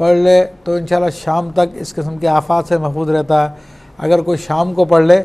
पढ़ ले तो इन शाम तक इस किस्म के आफात से महफूज रहता है। अगर कोई शाम को पढ़ ले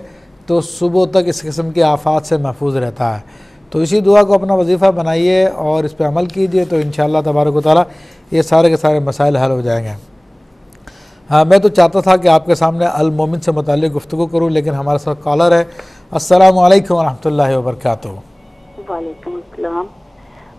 तो सुबह तक इस किस्म के आफात से महफूज रहता है। तो इसी दुआ को अपना वजीफ़ा बनाइए और इस पर अमल कीजिए तो इन तबारक ताली ये सारे के सारे मसाइल हल हो जाएँगे। हाँ मैं तो चाहता था कि आपके सामने अलमोमिन से मुतल गुफ्तु करूँ, लेकिन हमारे साथ कॉलर है। असल वालेकुम रहमतुल्लाहि व वालेकुम अस्सलाम।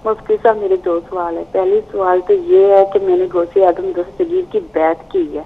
मुफ्ती साहब मेरे दो सवाल है। पहली सवाल तो ये है कि मैंने गौसे आदम दस्तगीर की बैत की है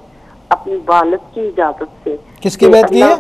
अपनी वालद की इजाज़त से। किसकी बैत की है?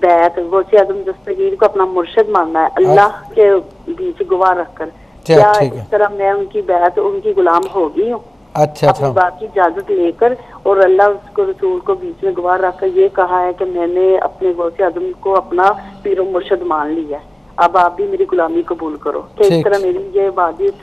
बैत गौसे आदम दस्तगीर को अपना मुर्शद मानना है। अल्लाह के बीच गवाह रखकर। क्या इस तरह मैं उनकी बैत उनकी गुलाम हो गई हूँ? अच्छा अच्छा। बात की इजाज़त लेकर और अल्लाह उसको रसूल को बीच में गवाह रखकर ये कहा है कि मैंने अपने गौसे आदम को अपना पीर मुर्शद मान लिया है। अब आप भी मेरी गुलामी कबूल करो। कि इस तरह मेरी ये बाधित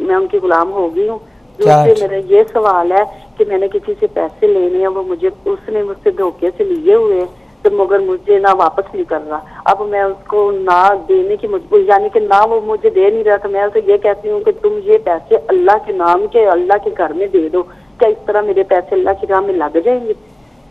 मैं उनकी गुलाम हो गई हूँ। दूसरे मेरा ये सवाल है कि मैंने किसी से पैसे लेने हैं वो मुझे उसने मुझसे धोखे से लिए हुए तो मगर मुझे ना वापस नहीं कर रहा। अब मैं उसको ना देने की मजबूर यानी कि ना वो मुझे दे नहीं रहा तो मैं उसे ये कहती हूँ कि तुम ये पैसे अल्लाह के नाम के अल्लाह के घर में दे दो। क्या इस तरह मेरे पैसे अल्लाह की राह में लग जाएँगे?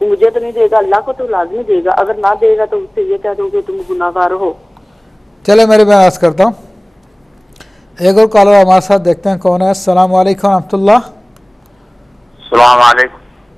मुझे तो नहीं देगा अल्लाह को तो लाजमी देगा। अगर ना देगा तो उससे ये कह दो कि तुम गुनागार हो। चले मेरे मैं आज करता हूँ। एक और कॉलर हमारे साथ देखते हैं कौन है। अस्सलाम वालेकुम रहमतुल्लाह।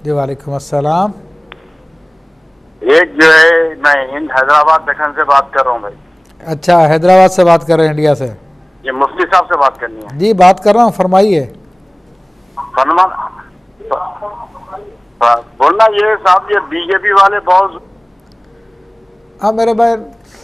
जी वालेकुम अस्सलाम। एक जो है मैं हिंद हैदराबाद दखन से बात कर रहा हूँ भाई। अच्छा हैदराबाद से बात कर रहे हैं इंडिया से। ये मुफ्ती साहब से बात करनी है। जी बात कर रहा हूँ फरमाइए। फरमा बोलना ये साहब ये बीजेपी वाले बहुत हाँ मेरे भाई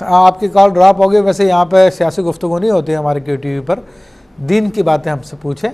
आपकी कॉल ड्रॉप हो गई वैसे यहाँ पे सियासी गुफ्तु नहीं होती हमारे क्यू टी पर। दिन की बातें हमसे पूछें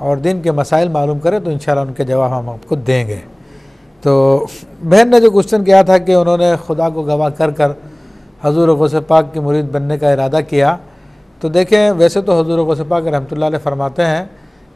और दिन के मसाइल मालूम करें तो इन उनके जवाब हम आपको देंगे। तो बहन ने जो क्वेश्चन किया था कि उन्होंने खुदा को गवाह कर कर हजूर गौस पाक की मुरीद बनने का इरादा किया तो देखें, वैसे तो हजूर गौस पाक रहमत फरमाते हैं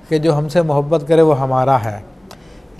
कि जो हमसे मोहब्बत करे वो हमारा है।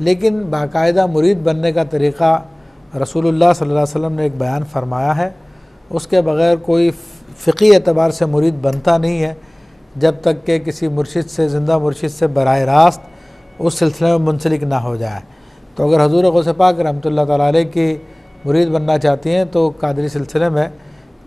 लेकिन बाकायदा मुरीद बनने का तरीक़ा रसूलुल्लाह सल्लल्लाहु अलैहि वसल्लम ने एक बयान फरमाया है उसके बग़ैर कोई फ़िकी एतबार से मुरीद बनता नहीं है। जब तक कि किसी मुर्शिद से, ज़िंदा मुर्शिद से बर रास्त उस सिलसिले में मुंसलिक ना हो जाए। तो अगर हजूर गौस पाक रहमत ताली की मुरीद बनना चाहती हैं तो कादरी सिलसिले में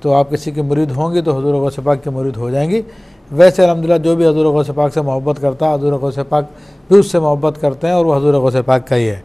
तो आप किसी की मुरीद होंगी तो हजूर गौस पाक की मुरीद हो जाएँगी। वैसे अलहमदिल्ला जो भी हजूर गौस पाक से मोहब्बत करता है हजूर गौस पाक भी उससे मोहब्बत करते हैं और वो हजूर गौस पाक का ही है।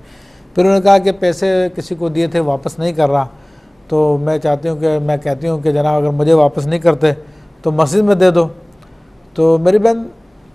फिर उन्होंने कहा कि पैसे किसी को दिए थे, वापस नहीं कर रहा। तो मैं चाहती हूँ कि, मैं कहती हूँ कि जनाब, अगर मुझे वापस नहीं करते तो मस्जिद में दे दो। तो मेरी बहन,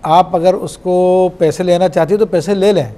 आप अगर उसको पैसे लेना चाहती हो तो पैसे ले लें।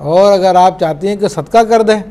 और अगर आप चाहती हैं कि सदका कर दें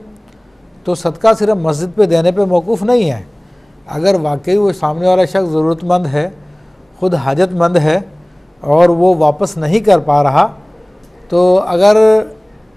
तो सदका सिर्फ़ मस्जिद पे देने पे मौकूफ़ नहीं है। अगर वाकई वो सामने वाला शख्स ज़रूरतमंद है, ख़ुद हाजतमंद है, और वो वापस नहीं कर पा रहा तो अगर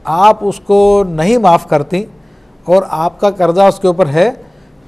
आप उसको नहीं माफ़ करती, और आपका कर्ज़ा उसके ऊपर है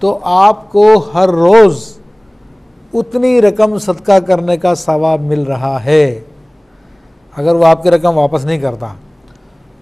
तो आपको हर रोज़ उतनी रकम सदका करने का सवाब मिल रहा है। अगर वो आपकी रकम वापस नहीं करता।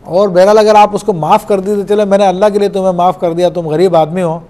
और बहरहाल अगर आप उसको माफ़ कर दी तो चले, मैंने अल्लाह के लिए तुम्हें माफ़ कर दिया, तुम गरीब आदमी हो।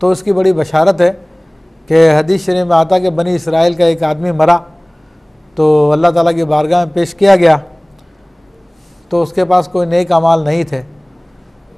तो उसकी बड़ी बशारत है कि हदीस शरीफ में आता कि बनी इसराइल का एक आदमी मरा तो अल्लाह ताला की बारगाह में पेश किया गया। तो उसके पास कोई नेक अमाल नहीं थे।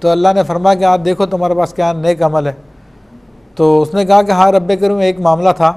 तो अल्लाह ने फरमाया कि, आप देखो तुम्हारे पास क्या नेक अमल है। तो उसने कहा कि हाँ रब करूँ एक मामला था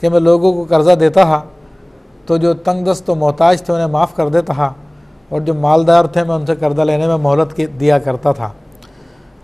कि मैं लोगों को कर्ज़ा देता था तो जो तंग दस्त तो मोहताज थे उन्हें माफ़ कर देता था और जो मालदार थे मैं उनसे कर्जा लेने में मोहलत दिया करता था।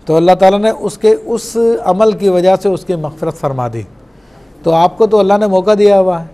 तो अल्लाह ताला ने उसके, उस अमल की वजह से उसकी मफ़रत फरमा दी। तो आपको तो अल्लाह ने मौका दिया हुआ है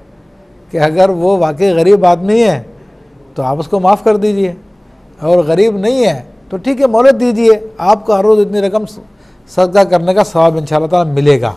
कि अगर वो वाकई गरीब आदमी है तो आप उसको माफ़ कर दीजिए। और गरीब नहीं है तो ठीक है, मोहलत दीजिए। आपको हर रोज़ इतनी रकम सदका करने का सवाब इन ताला मिलेगा।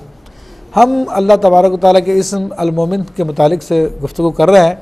हम अल्लाह तबारक ताली के इस अलमोमिन के मुतालिक से गुफ्तु कर रहे हैं।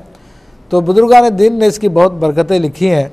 तो बुजुर्गान दिन ने इसकी बहुत बरकतें लिखी हैं।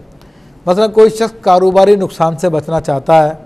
मसलन कोई शख्स कारोबारी नुकसान से बचना चाहता है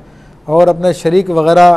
और अपने शरीक वगैरह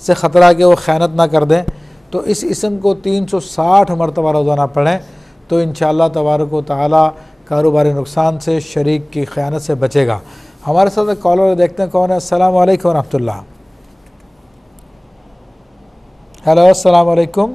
से ख़तरा कि वो ख़यानत ना कर दें तो इस इसम को 360 मरतबा रोज़ाना पढ़ें तो इन तबारक ताली कारोबारी नुकसान से, शरीक की ख़यानत से बचेगा। हमारे साथ कॉलर देखते हैं, कौन है? असल वरहमल्ला हेलो अस्सलाम वालेकुम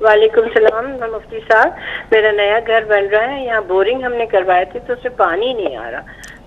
वालेकुम सलाम मुफ्ती साहब। मेरा नया घर बन रहा है यहाँ बोरिंग हमने करवाए थे तो उसमें पानी नहीं आ रहा।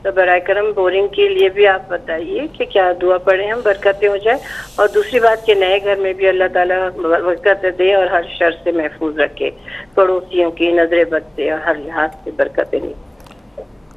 तो बर करम बोरिंग के लिए भी आप बताइए कि क्या दुआ पढ़े हम बरकतें हो जाए। और दूसरी बात के नए घर में भी अल्लाह ताला बरकत दे और हर शर से महफूज रखे। पड़ोसियों की नज़र बद से और हर लिहाज से बरकतें नहीं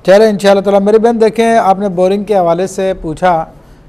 चले इन ताला मेरी बहन देखें आपने बोरिंग के हवाले से पूछा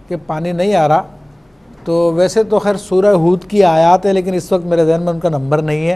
कि पानी नहीं आ रहा। तो वैसे तो खैर सूरह हूद की आयात है लेकिन इस वक्त मेरे जहन में उनका नंबर नहीं है।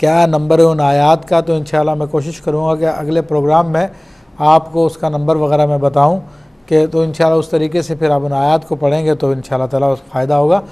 क्या नंबर है उन आयात का? तो इन मैं कोशिश करूँगा कि अगले प्रोग्राम में आपको उसका नंबर वगैरह मैं बताऊँ कि तो इन उस तरीके से फिर आप उन आयात को पढ़ेंगे तो इन ताला फ़ायदा होगा।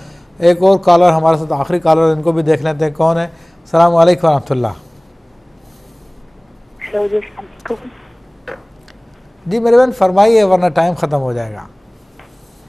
एक और कॉलर हमारे साथ आखिरी कॉलर इनको भी देख लेते हैं कौन है। सलाम वरहमतुल्ला जी मेरे बहन फरमाइए वरना टाइम ख़त्म हो जाएगा।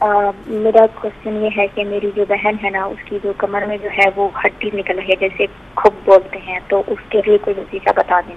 मेरा क्वेश्चन ये है कि मेरी जो बहन है ना उसकी जो कमर में जो है वो हड्डी निकल है जैसे खुब बोलते हैं तो उसके लिए कोई वजीफा बता दें।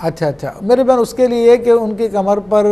अच्छा अच्छा। मेरी बहन उसके लिए कि उनकी कमर पर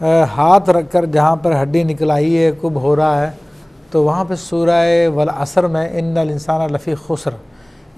आ, हाथ रखकर जहाँ पर हड्डी निकल आई है कुब हो रहा है तो वहाँ पर सूरह वल असर में इन इंसान लफ़ी खुसर।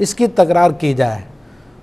इसकी तकरार की जाए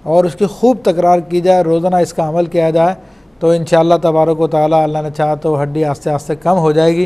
और उसकी खूब तकरार की जाए रोज़ाना इसका अमल किया जाए तो इन तबारक ताली अल्लाह ने चाहा तो हड्डी आस्ते आस्ते कम हो जाएगी।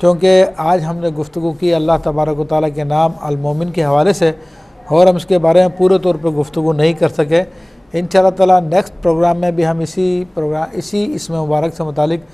क्योंकि आज हमने गुफ्तु की अल्लाह तबारक ताली के नाम अलमोमिन के हवाले से और हम इसके बारे में पूरे तौर पर गुफ्तु नहीं कर सके। इन ताला नेक्स्ट प्रोग्राम में भी हम इसी प्रोग्राम, इसी इसमें मुबारक से मुतालिक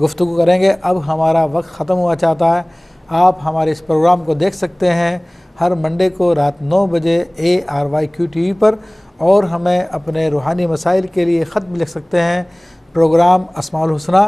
गुफ्तु करेंगे। अब हमारा वक्त ख़त्म हुआ चाहता है। आप हमारे इस प्रोग्राम को देख सकते हैं हर मंडे को रात नौ बजे A R Y Q T V पर और हमें अपने रूहानी मसाइल के लिए ख़त भी लिख सकते हैं। Programme Asmal Husna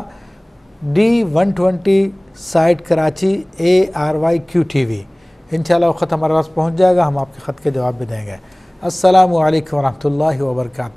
D one twenty site Karachi A R Y Q T V इन ख़त हमारे पास पहुँच जाएगा, हम आपके ख़त के जवाब भी देंगे। असलकम वरहमल वर्का